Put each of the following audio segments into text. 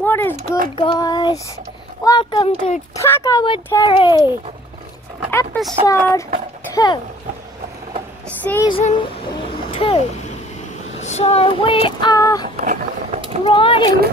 What is good, guys? Welcome to Tuka with Terry, episode 2, season 2. So, we are riding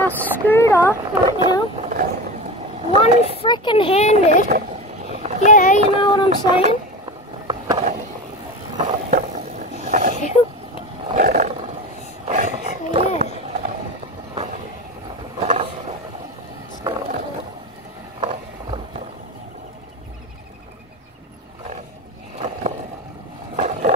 a scooter right now, one freaking handed. Yeah, you know what I'm saying? Shoot. So, yeah.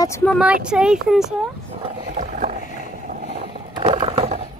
That's my mate Ethan's house.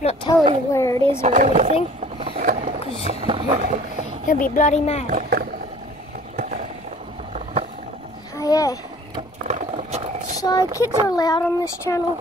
Not telling you where it is or anything, because he'll be bloody mad. So yeah. So kids are allowed on this channel.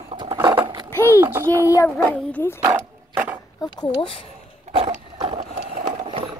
PG rated, of course.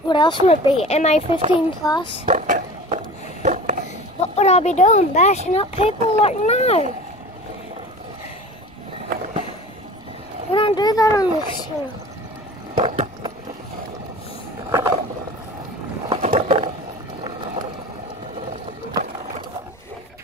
What else would it be? MA 15 plus? I be doing? Bashing up people? Like, no. We don't do that on this channel.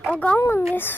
I'll go on this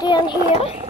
down here.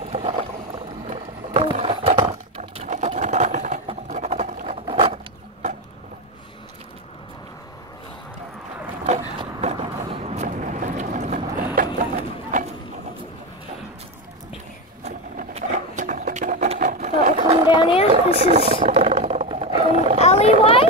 But we'll come down here. This is an alleyway.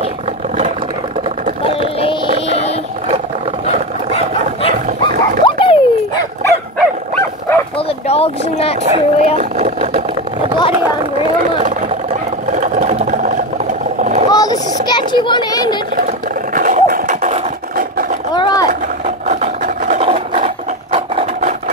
Alley. Whoopee! All the dogs in that here. They're bloody unreal, mate. Oh, this is sketchy one-handed. Alright.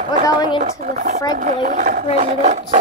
We're going into the Fregley residence.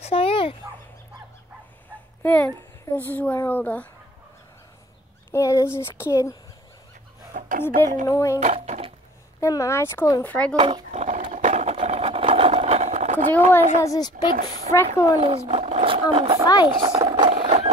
So yeah. Yeah, this is where all the Yeah, this kid. He's a bit annoying. Then my eyes call him Fregley. Because he always has this big freckle on his um, face.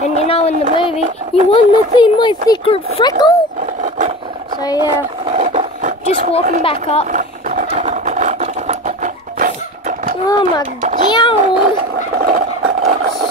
And you know in the movie, you want to see my secret freckle? So yeah, just walking back up. Oh my god!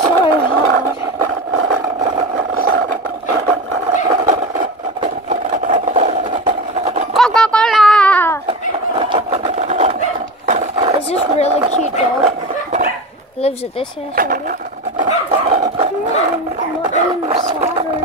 So hard. Coca-Cola! There's this really cute dog. Lives at this house maybe. Hmm, not inside or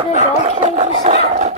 in a dog cage or something.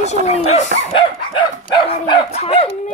Usually he's bloody attacking me.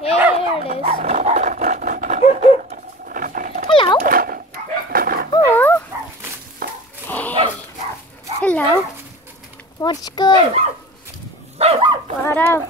Here it is. Hello. Hello. Hello. What's good? What up?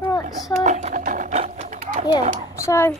Right, so yeah, so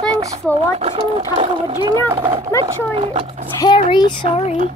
thanks for watching Taco Junior. Make sure you Terry, sorry.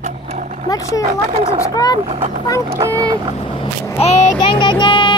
Make sure you like and subscribe. Thank you. Hey, gang, gang, gang.